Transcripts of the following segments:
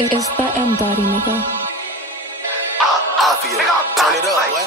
It's that M Dotty nigga. I feel Turn it up, boy.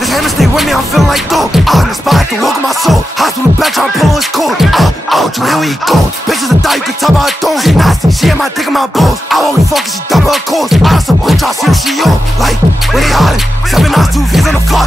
This hammer stay with me, I'm feeling like dope. Ah, in the spot, the walk of my soul. Hospital bed, trying to pull his coat. Ah, out you here we go. Bitches that thought you could tell by her tone. She nasty, she ain't my dick in my balls. i'll always fucking, she double her calls. I some bitch, I see what she on. Like, where they hiding?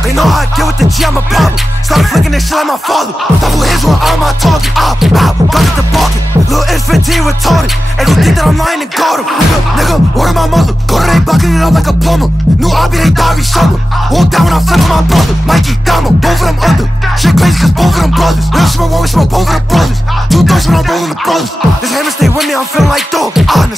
They know how I get with the G, I'm a problem. Started flicking this shit like my father. Double his one on my target. Ah, bow, got the bucket. Little 15 retarded. And you think that I'm lying and got him. Nigga, nigga, word of my mother. Go to they bucking it up like a plumber. New Abby, they Dari summer. Walk down when I flip with my brother. Mikey, Damo, both of them under. Shit crazy cause both of them brothers. Real smoke, we smoke, both of them brothers. Two thoughts when I'm rolling the brothers. This hammer stay with me, I'm feeling like dope. Ah, in the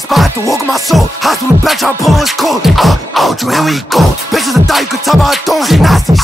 spot, the walk of my soul. Hospital bed, trying to pull his coat. Ah, out you, here we go.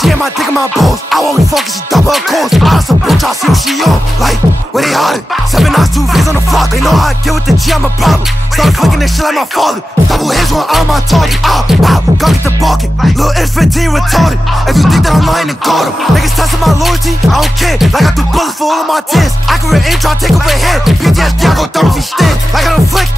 She ain't my dick in my balls. I won't always fucking, she double her calls. Ah, some bitch, I see what she on. Like, where they hiding? Seven nines, two V's on the flock. They know how I get with the G, I'm a problem. Started flicking this shit like my father. Double his one on my target. Ah, bow, got get the barking. Little it's 15 retarded. If you think that I'm lying, then got him. Niggas testing my loyalty, I don't care. Like I do bullets for all of my tears. Accurate aim, try to take over head. PTSD, I go dumb if he stand. Like I don't flick,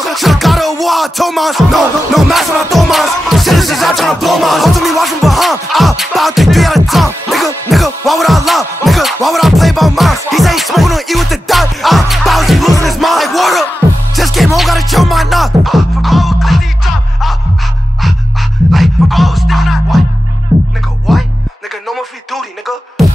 time. Should've got a war, I told. No, no mask when I throw mine. Citizens out trying to blow mine. Hold to me, watch from behind. I about to three at a time. Nigga, nigga, why would I lie? Nigga, why would I play by mine? He say he smoking on E with the dot. I Bows, he losing his mind. Like, up. Just came home, gotta chill my knock. My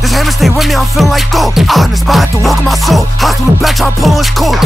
This hammer stay with me, I'm feeling like dope. Ah, in the spot, the walk of my soul. Hospital trying to pull his coat.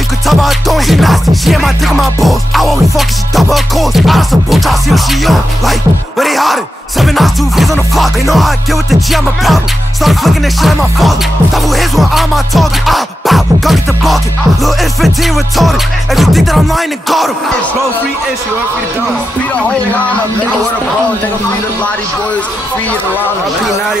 Could tell by her tone. She nasty, she ain't my dick in my balls. I always fucking, she double her calls. Ah, some bitch, I see what she on. Like, where they hiding? Seven nines, two V's on the flock. They know how I get with the G, I'm a problem. Started flicking this shit like my father. Double his one on my target. Ah, bow, got get the barking. Little it's 15 retarded. If you think that I'm lying, then got him. Bro, free issue, or free the gun. Free the whole line, nigga. Word of bro, nigga. Free the Lottie boys. Free the line. Free Natty,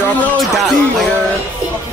or free Dot, nigga.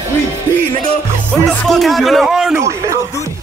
Free D, nigga. What the fuck happened to Arnold?